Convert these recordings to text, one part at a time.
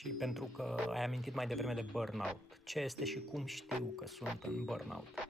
și pentru că ai amintit mai devreme de burnout. Ce este și cum știu că sunt în burnout?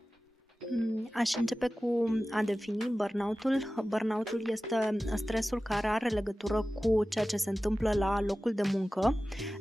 Mm, aș începe cu a defini burnout-ul. Burnout-ul este stresul care are legătură cu ceea ce se întâmplă la locul de muncă.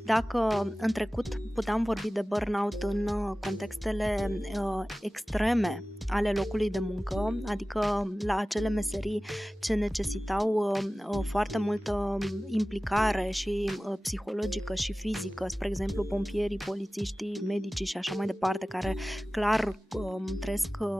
Dacă în trecut puteam vorbi de burnout în contextele uh, extreme ale locului de muncă, adică la acele meserii ce necesitau uh, uh, foarte multă implicare și uh, psihologică și fizică, spre exemplu pompierii, polițiștii, medicii și așa mai departe, care clar um, trăiesc, um, um,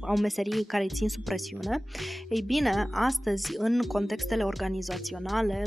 au meserii care îi țin sub presiune. Ei bine, astăzi, în contextele organizaționale,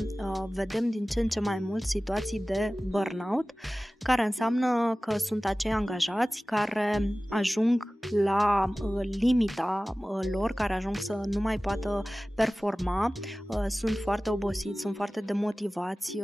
vedem din ce în ce mai mult situații de burnout, care înseamnă că sunt acei angajați care ajung la Uh, limita uh, lor, care ajung să nu mai poată performa, uh, sunt foarte obosiți, sunt foarte demotivați,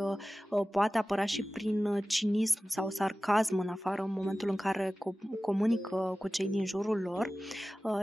poate apărea și prin cinism sau sarcasm în afară în momentul în care comunică cu cei din jurul lor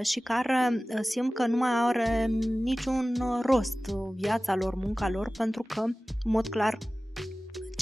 și care simt că nu mai are niciun rost viața lor, munca lor, pentru că, în mod clar,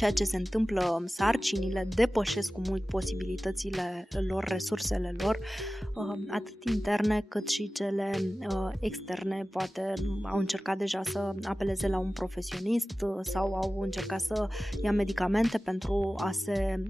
ceea ce se întâmplă, sarcinile depășesc cu mult posibilitățile lor, resursele lor, uh, atât interne cât și cele uh, externe. Poate au încercat deja să apeleze la un profesionist uh, sau au încercat să ia medicamente pentru a se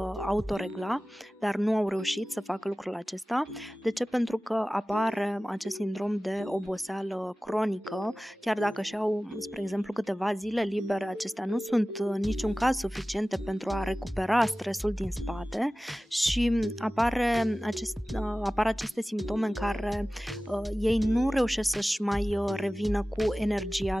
autoregla, dar nu au reușit să facă lucrul acesta. De ce? Pentru că apare acest sindrom de oboseală cronică, chiar dacă și-au, spre exemplu, câteva zile libere, acestea nu sunt niciun caz suficiente pentru a recupera stresul din spate și apare acest, uh, apar aceste simptome în care uh, ei nu reușesc să-și mai uh, revină cu energia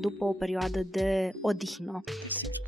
după o perioadă de odihnă.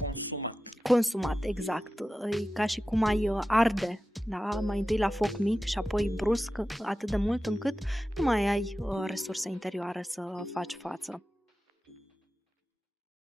Consumat. Consumat, exact. E ca și cum ai uh, arde, da? mai întâi la foc mic și apoi brusc atât de mult încât nu mai ai uh, resurse interioare să faci față.